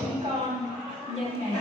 chúng con nhân ngày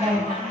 đầu năm.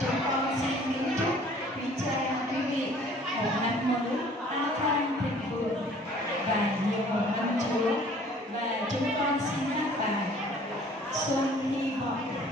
Chúng con xin kính chúc quý cha, quý vị một năm mới an khang thịnh vượng và nhiều mừng năm chúa. Và chúng con xin hát bài xuân hy vọng.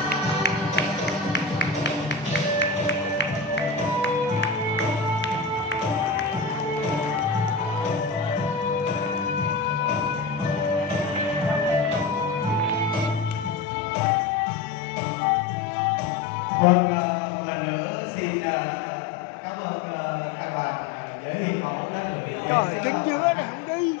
Trời chính giữa này không đi.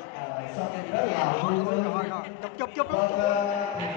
Ờ, Rồi rồi. Rồi Chụp chụp chụp. Vâng, ờ,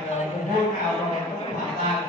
ờ, cuộc vui nào rồi cũng phải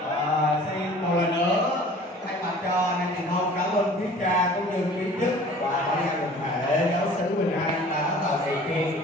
Ờ, xin một lần nữa thay mặt cho anh em truyền thông cảm ơn quý cha cũng như quý chức và ban nhà đoàn thể giáo sứ Bình An đã tạo điều kiện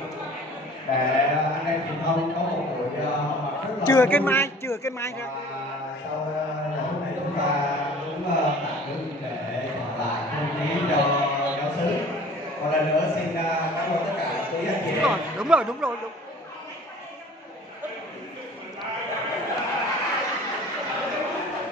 để anh em truyền thông có một buổi ờ, họp rất là Chừa cái mai Chừa cái mai ra sau ờ, ngày hôm nay chúng ta cũng ờ, tạm ngưng để lại không khí cho một lần nữa xin ờ, cảm ơn tất cả quý anh chị. Đúng rồi đúng rồi đúng rồi đúng.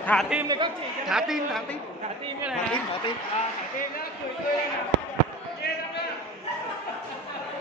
Thả tim đi các chị Thả tim thả tim. Thả tim cái này Thả tim thả tim. À, thả tim nhá cười tươi lên nào.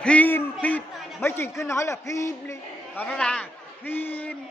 Phim phim. Mấy chị cứ nói là phim đi. Đó nó ra Phim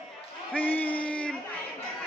Phim.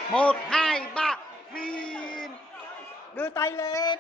Một hai ba. Phim. Đưa tay lên.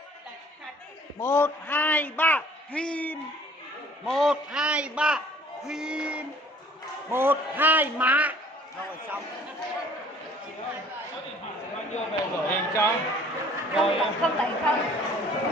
Một hai ba Phim Một hai ba. Phim Một hai má. Rồi xong. Đưa về gửi hình cho rồi không phải không.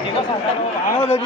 Thì có phòng đâu bảo Rồi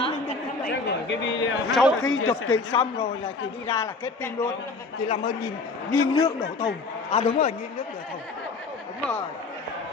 cái video hát sau khi chụp chị xong rồi là chị đi ra là kết pin luôn. Chị làm ơn nhìn nghiêng nước đổ thùng. À đúng rồi nghiêng nước đổ thùng. Đúng rồi.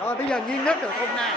Rồi bây giờ nghiêng nước đổ thùng nè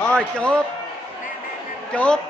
rồi chụp. Chụp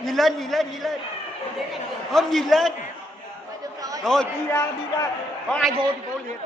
nhìn lên nhìn lên nhìn lên. Không nhìn lên. Rồi, đi ra đi ra. Có ai vô thì vô liền.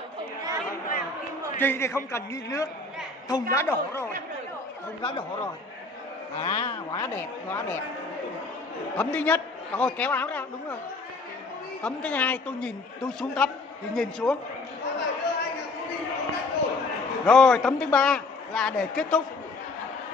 Chị thì không cần nghi nước. Thùng đã đổ rồi. Thùng đã đổ rồi. À quá đẹp quá đẹp. Tấm thứ nhất. Rồi, kéo áo ra, đúng rồi. Tấm thứ hai, tôi nhìn, tôi xuống thấp, thì nhìn xuống. Rồi tấm thứ ba là để kết thúc.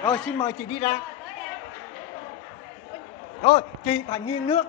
Rồi, xin mời chị đi ra thôi chị phải nghiêng nước.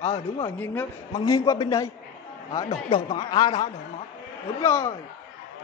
Ờ đúng rồi nghiêng nước. Mà nghiêng qua bên đây. À, đổ đổ mỏ à đó đổ mỏ đúng rồi.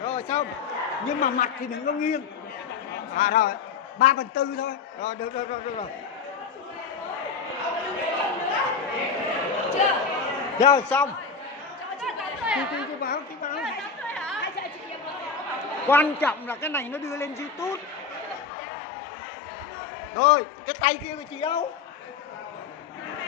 Rồi xong nhưng mà mặt thì đừng có nghiêng. À rồi. Ba phần tư thôi. Rồi được rồi rồi rồi rồi rồi xong. Chị chị chị báo chị quan trọng là cái này nó đưa lên youtube. Rồi cái tay kia của chị đâu?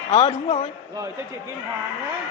ờ đúng rồi rồi cho chị kim hoàng nhé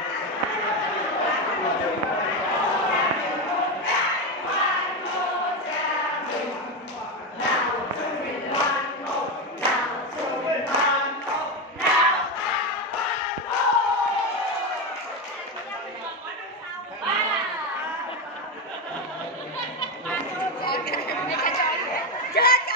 Chết cho, cho, cho, cho, cho, cho, cho,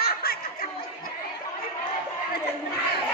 cho, cho,